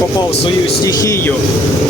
попав в свою стихію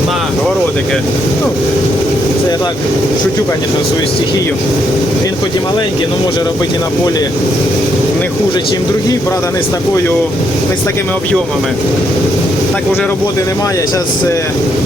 на городики. Ну, це я так шучу, звісно, свою стихію. Він хоч і маленький, але може робити на полі не хуже, ніж другі, правда, не з такою, не з такими об'ємами. Так вже роботи немає. Зараз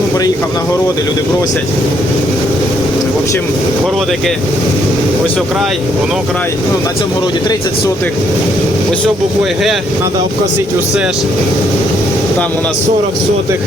ну, приїхав на городи, люди просять. В общем, городики, ось окрай, воно край. Ну, на цьому городі 30 сотих. Ось буквою Г треба обкосити усе ж. Там у нас 40 сотих.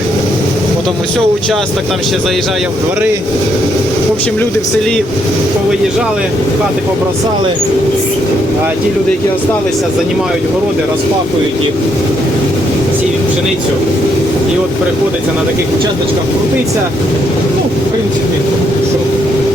Потім ось участок, там ще заїжджає в двори. В общем, люди в селі повиїжджали, хати побросали. А ті люди, які залишилися, займають городи, розпахують їх, сіють пшеницю. І от приходиться на таких участочках крутитися. Ну, в принципі, що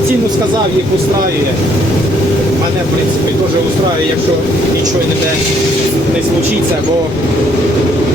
ціну сказав, їх устраює. Мене, в принципі, теж устраює, якщо нічого не, те не случиться, бо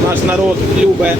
наш народ любить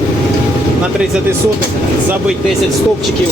на 30 сотих забити 10 стовпчиків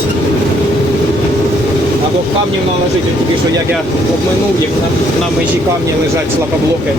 або камнів наложити, тільки що як я обминув їх, на, на межі камні лежать шлакоблоки.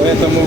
Поэтому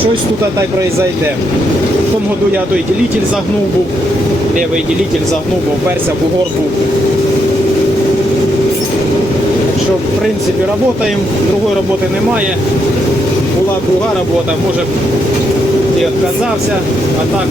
щось тут та й произойде. В тому году я той ділитель загнув був, лівий ділитель загнув, бо вперся в був. Що, в принципі, працюємо, другої роботи немає. Була друга робота, може і відказався, а так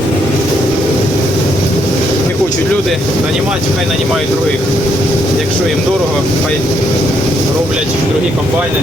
не хочуть люди нанімати, хай нанімають других. Якщо їм дорого, хай роблять другі комбайни.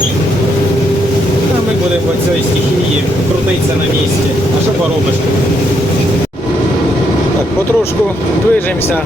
А ми будемо по цій стихії крутитися на місці. А що поробиш? Так, потрошку движемося,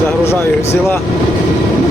загружаю села.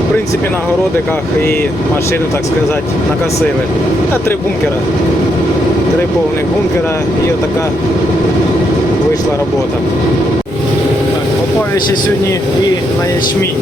В принципі, на городиках і машину, так сказати, накосили. Та три бункера. Три повних бункера і отака вийшла робота. Так, сьогодні і на ячмінь.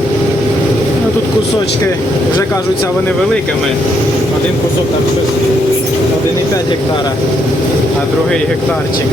Ну, тут кусочки вже кажуться вони великими. Один кусок там щось 1,5 гектара, а другий гектарчик.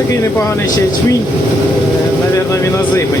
Такий непоганий ще ячмінь. Е, Навірно, він озимий.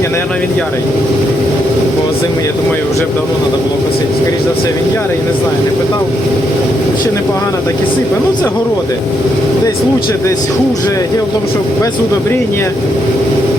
Ні, навірно, він ярий. Бо зими, я думаю, вже б давно треба було косити. Скоріше за все, він ярий, не знаю, не питав. Ще непогано так і сипе. Ну це городи. Десь лучше, десь хуже. Діло в тому, що без удобрення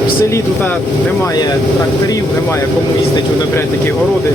в селі тут немає тракторів, немає кому їздити удобряти такі городи.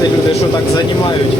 Це люди, що так займають.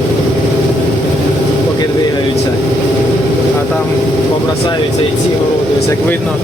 Там побросаються і ці городи. Ось як видно,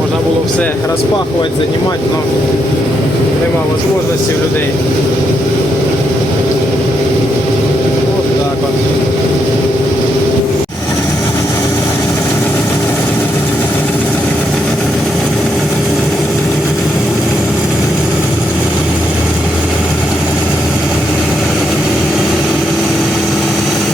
можна було все розпахувати, займати, але нема можливості в людей.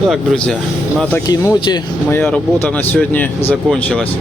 Так, друзі, на такій ноті моя робота на сьогодні закончилась.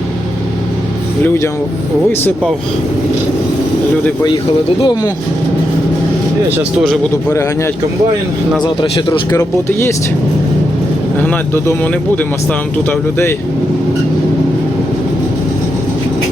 Людям висипав, люди поїхали додому. Я зараз теж буду переганяти комбайн. На завтра ще трошки роботи є. Гнати додому не будемо, ставимо тут в людей.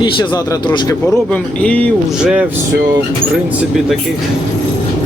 І ще завтра трошки поробимо і вже все. В принципі, таких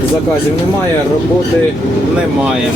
заказів немає, роботи немає.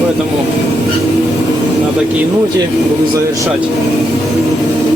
Поэтому на такій ноті буду завершати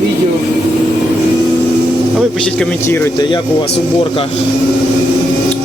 відео. А ви пишіть, коментуйте, як у вас уборка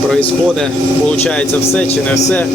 происходить, получається все чи не все,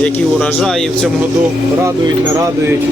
які урожаї в цьому году радують, не радують.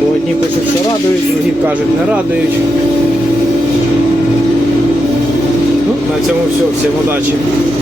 Бо одні пишуть, що радують, другі кажуть, не радують. Ну, на цьому все, всім удачі.